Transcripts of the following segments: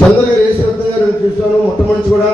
చంద్రగారు యేసురత్న గారు నేను చూస్తాను మొట్టమొదటి కూడా.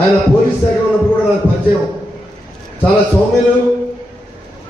ఆయన పోలీస్ శాఖలో ఉన్నప్పుడు కూడా నాకు పరిచయం. చాలా సౌమ్యులు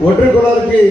ఒడ్రి కులాలకి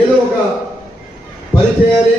ఏదో ఒక పని చేయాలి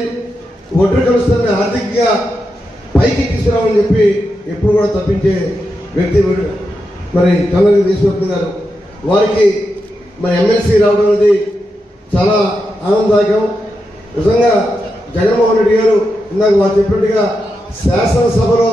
ఒడ్రి కలుస్తాన్ని ఆర్థికంగా పైకి తీసుకురామని చెప్పి ఎప్పుడు కూడా తప్పించే వ్యక్తి మరి కళ్ళని తీసుకొస్తున్నారు గారు వారికి మరి ఎమ్మెల్సీ రావడం అనేది చాలా ఆనందదాయకం. నిజంగా జగన్మోహన్ రెడ్డి గారు ఇందాక వారు చెప్పినట్టుగా శాసనసభలో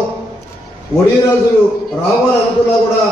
ఒడియరాజులు రావాలనుకున్నా కూడా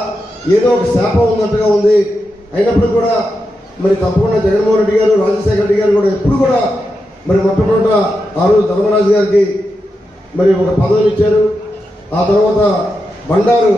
ఏదో ఒక శాపం ఉన్నట్టుగా ఉంది. అయినప్పుడు కూడా మరి తప్పకుండా జగన్మోహన్ రెడ్డి గారు రాజశేఖర రెడ్డి గారు కూడా ఎప్పుడు కూడా మరి మొట్టమొదట ఆ రోజు ధర్మరాజు గారికి మరి ఒక పదవిని ఇచ్చారు. ఆ తర్వాత బండారు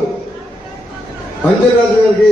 అంజనరాజు గారికి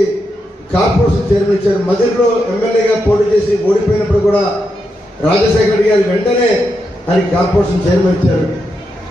కార్పొరేషన్ చైర్మన్ ఇచ్చారు. మదిరిలో ఎమ్మెల్యేగా పోటీ చేసి ఓడిపోయినప్పుడు కూడా రాజశేఖర రెడ్డి గారు వెంటనే ఆయనకి కార్పొరేషన్ చైర్మన్ ఇచ్చారు.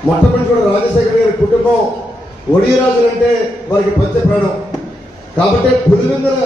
మొట్టమొదటి కూడా రాజశేఖర గారి కుటుంబం ఒడియరాజులు అంటే వారికి పచ్చ ప్రాణం కాబట్టి పులివెందుల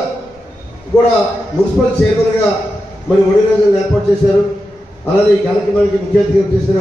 కూడా మున్సిపల్ చైర్మన్గా మరి ఒడియరాజులను ఏర్పాటు చేశారు. అలానే ఈ కార్యక్రమానికి ముఖ్య అతిథిగా చేసిన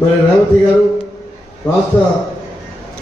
మరి రేవతి గారు రాష్ట్ర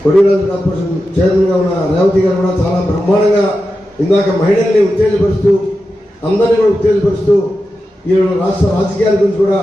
ఒడిరాజు కార్పొరేషన్ చైర్మన్గా ఉన్న రేవతి గారు కూడా చాలా బ్రహ్మాండంగా ఇందాక మహిళల్ని ఉత్తేజపరుస్తూ అందరినీ కూడా ఉత్తేజపరుస్తూ ఈ రాష్ట్ర రాజకీయాల గురించి కూడా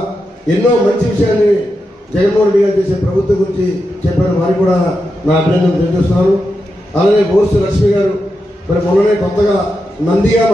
ఎన్నో మంచి విషయాన్ని జగన్మోహన్ రెడ్డి గారు చేసే ప్రభుత్వం గురించి చెప్పారు. వారికి కూడా నా అభినందన తెలియజేస్తున్నాను. అలానే బోర్సు లక్ష్మి గారు మరి మొన్ననే కొత్తగా నందిగామ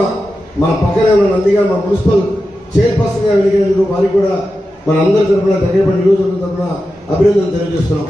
మన పక్కనే ఉన్న నందిగామ మున్సిపల్ చైర్పర్సన్గా వెలిగినందుకు వారికి కూడా మన అందరి తరఫున దగ్గరపడి నియోజకవర్గం తరఫున అభినందనలు తెలియజేస్తున్నాం.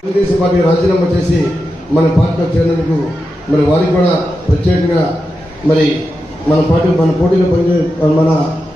తెలుగుదేశం పార్టీ రాజీనామా చేసి మన పార్టీలో చేరినందుకు మరి వారికి కూడా ప్రత్యేకంగా మరి మన పార్టీ మన పోటీలో పనిచే మన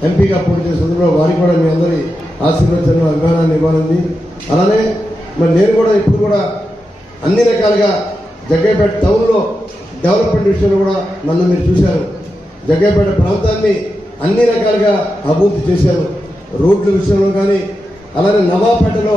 ఎంపీగా పోటీ చేసే సందర్భంలో వారికి కూడా మీ అందరి ఆశీర్వచనం అభిమానాన్ని ఇవ్వాలండి. అలానే మరి నేను కూడా ఇప్పుడు కూడా అన్ని రకాలుగా జగ్గేపేట టౌన్లో డెవలప్మెంట్ విషయంలో కూడా నన్ను మీరు చూశారు. జగ్గేపేట ప్రాంతాన్ని అన్ని రకాలుగా అభివృద్ధి చేశారు. రోడ్ల విషయంలో కానీ అలానే నవాపేటలో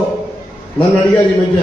నన్ను అడిగారు ఈ మధ్య.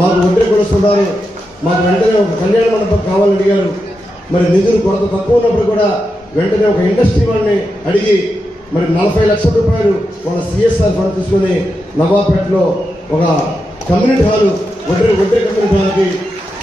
మాకు ఒడ్డే కొడుస్తున్నారు మాకు వెంటనే ఒక కళ్యాణ మండపం కావాలని అడిగారు. మరి నిధులు కొరత తక్కువ ఉన్నప్పుడు కూడా వెంటనే ఒక ఇండస్ట్రీ వాడిని అడిగి మరి నలభై లక్షల రూపాయలు వాళ్ళ సిఎస్ఆర్ ఫండ్ తీసుకొని నవాపేటలో ఒక కమ్యూనిటీ హాలు ఒడ్రే ఒడ్డే కమ్యూనిటీ హాల్కి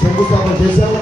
శంకుస్థాపన చేశాం.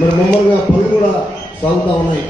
మరి మమ్మల్గా పనులు కూడా సాగుతూ ఉన్నాయి.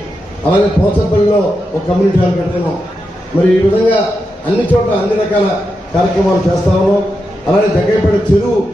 అలాగే పోచపల్లిలో ఒక కమ్యూనిటీ హాల్ కడుతున్నాం మరి ఈ విధంగా అన్ని చోట్ల అన్ని రకాల కార్యక్రమాలు చేస్తా ఉన్నాం. అలాగే దగ్గరపేట చెరువు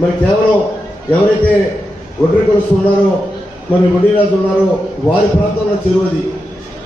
మరి కేవలం ఎవరైతే ఒడ్రి కొలుస్తున్నారో మరి వడ్డీరాజు ఉన్నారో వారి ప్రాంతంలో చెరువు అది.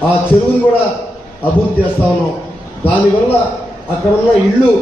ఆ చెరువుని కూడా అభివృద్ధి చేస్తా ఉన్నాం. దానివల్ల అక్కడ ఉన్న ఇళ్ళు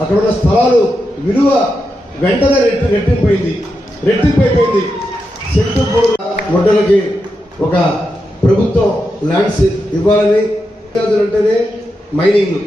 అక్కడ ఉన్న స్థలాలు విలువ వెంటనే రెట్టి రెట్టింపోయింది రెట్టింపైపోయింది. సెంటు వడ్డలకి ఒక ప్రభుత్వం ల్యాండ్స్ ఇవ్వాలని అంటేనే మైనింగ్.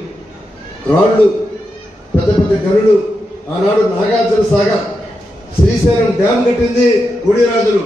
రాళ్ళు పెద్ద పెద్ద గనులు ఆనాడు నాగార్జున సాగర్ శ్రీశైలం డ్యామ్ కట్టింది గుడిరాజులు.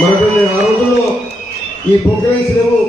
మరొకటి ఆ రోజుల్లో ఈ పొక్రైన్స్ లేవు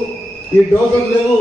ఈ డోజర్లు లేవు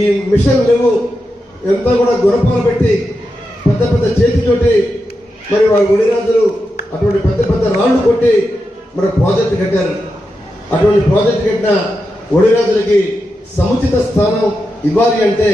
ఈ మిషన్ లేవు ఎంత కూడా గురపాలు పెట్టి పెద్ద పెద్ద చేతితోటి మరి వాళ్ళ గుడిరాజులు అటువంటి పెద్ద పెద్ద రాళ్ళు కొట్టి మరి ప్రాజెక్ట్ కట్టారు. అటువంటి ప్రాజెక్ట్ కట్టిన ఒడిరాజులకి సముచిత స్థానం ఇవ్వాలి అంటే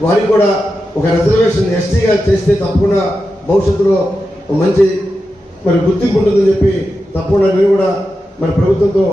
వారికి కూడా ఒక రిజర్వేషన్ ఎస్టీగా చేస్తే తప్పకుండా భవిష్యత్తులో ఒక మంచి మరి గుర్తింపు ఉంటుందని చెప్పి తప్పకుండా నేను కూడా మరి ప్రభుత్వంతో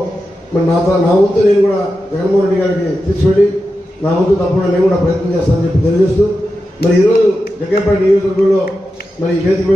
మరి నా నా వంతు నేను కూడా జగన్మోహన్ రెడ్డి గారికి తీసుకెళ్ళి నా వంతు తప్పకుండా నేను కూడా ప్రయత్నం చేస్తానని చెప్పి తెలియజేస్తూ మరి ఈరోజు జగ్గేపేట నియోజకవర్గంలో మరి ఈ వేదిక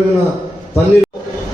తల్లి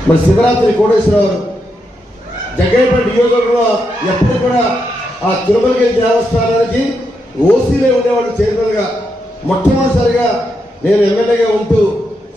మరి శివరాత్రి కోటేశ్వరరావు జగ్గయ్యపేట నియోజకవర్గంలో ఎప్పుడు కూడా ఆ తిరుమలగిరి దేవస్థానానికి ఓసీలే ఉండేవాళ్ళు చైర్మన్గా మొట్టమొదటిసారిగా నేను ఎమ్మెల్యేగా ఉంటూ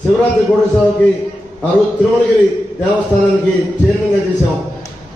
శివరాత్రి కోటేశ్వరరావుకి ఆ రోజు తిరుమలగిరి దేవస్థానానికి చైర్మన్గా చేశాం.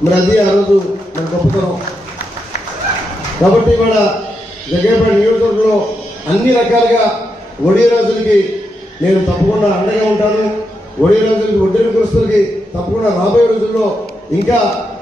మరి అది ఆ రోజు మన గొప్పతనం. కాబట్టి ఇవాళ జగ్గయ్యపేట నియోజకవర్గంలో అన్ని రకాలుగా ఒడియ రోజులకి నేను తప్పకుండా అండగా ఉంటాను. ఒడి రోజులకి ఒడ్డెల కురుస్తులకి తప్పకుండా రాబోయే రోజుల్లో ఇంకా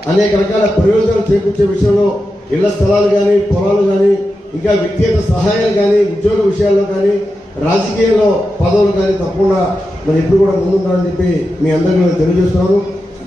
అనేక రకాల ప్రయోజనాలు చేకూర్చే విషయంలో ఇళ్ళ స్థలాలు కానీ పొలాలు కానీ ఇంకా వ్యక్తిగత సహాయాలు కానీ ఉద్యోగ విషయాల్లో కానీ రాజకీయంలో పదవులు కానీ తప్పకుండా మరి ఇప్పుడు కూడా ముందుంటారని చెప్పి మీ అందరికీ నేను తెలియజేస్తున్నాను.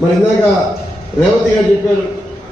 మరి ఇందాక రేవతి గారు చెప్పారు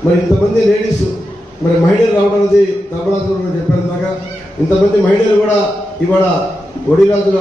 మరి ఇంతమంది లేడీస్ మరి మహిళలు రావడం అనేది దర్బలాదులు చెప్పారు ఇందాక. ఇంతమంది మహిళలు కూడా ఇవాళ ఒడిరాజుల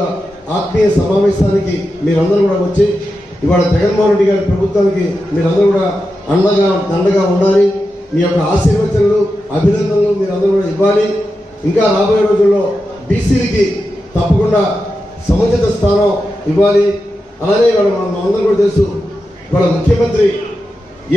ఆత్మీయ సమావేశానికి మీరందరూ కూడా వచ్చి ఇవాళ జగన్మోహన్ రెడ్డి గారి ప్రభుత్వానికి మీరందరూ కూడా అండగా దండగా ఉండాలి. మీ యొక్క ఆశీర్వచనలు అభినందనలు మీరందరూ కూడా ఇవ్వాలి. ఇంకా రాబోయే రోజుల్లో బీసీలకి తప్పకుండా సముచిత స్థానం ఇవ్వాలి. అలానే ఇవాళ మనం అందరూ కూడా తెలుసు ఇవాళ ముఖ్యమంత్రి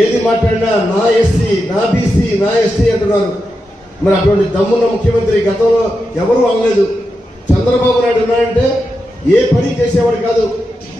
ఏది మాట్లాడినా నా ఎస్సీ నా బీసీ నా ఎస్టీ అంటున్నారు. మరి అటువంటి దమ్మున్న ముఖ్యమంత్రి గతంలో ఎవరూ అనలేదు. చంద్రబాబు నాయుడు ఉన్నాడంటే ఏ పని చేసేవాడు కాదు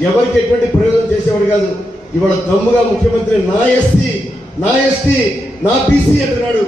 ఎవరికి ఎటువంటి ప్రయోజనం చేసేవాడు కాదు. ఇవాళ దమ్ముగా ముఖ్యమంత్రి నా ఎస్టీ నా ఎస్టీ నా బీసీ అంటున్నాడు.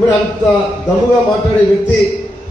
మరి అంత దమ్ముగా మాట్లాడే వ్యక్తి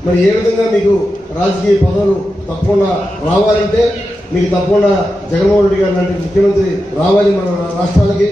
మరి ఏ విధంగా మీకు రాజకీయ పదవులు తప్పకుండా రావాలంటే మీకు తప్పకుండా జగన్మోహన్ రెడ్డి గారు లాంటి ముఖ్యమంత్రి రావాలి మన రాష్ట్రాలకి.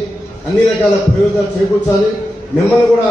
అన్ని రకాల ప్రయోజనాలు చేకూర్చాలి. మిమ్మల్ని కూడా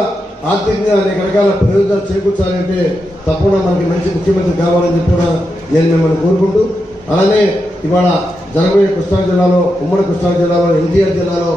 ఆర్థికంగా అనేక రకాల ప్రయోజనాలు చేకూర్చాలి అంటే తప్పకుండా మనకి మంచి ముఖ్యమంత్రి కావాలని చెప్పి కూడా నేను మిమ్మల్ని కోరుకుంటూ అలానే ఇవాళ జనగోయే కృష్ణా జిల్లాలో ఉమ్మడి కృష్ణా జిల్లాలో ఎన్టీఆర్ జిల్లాలో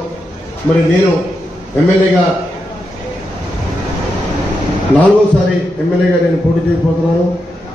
మరి నేను ఎమ్మెల్యేగా నాలుగోసారి ఎమ్మెల్యేగా నేను పోటీ చేయబోతున్నాను.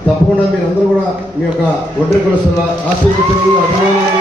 తప్పకుండా మీరు అందరూ కూడా మీ యొక్క ఒడ్రి కులస్తుల ఆశీర్వచనలు అభిమానాలు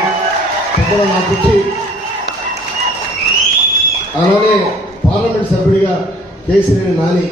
తప్పకుండా నాకు ఇచ్చి అలానే పార్లమెంట్ సభ్యుడిగా కేసీఆర్ నాని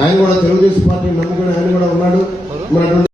ఆయన కూడా తెలుగుదేశం పార్టీ నమ్ముకుని ఆయన కూడా ఉన్నాడు.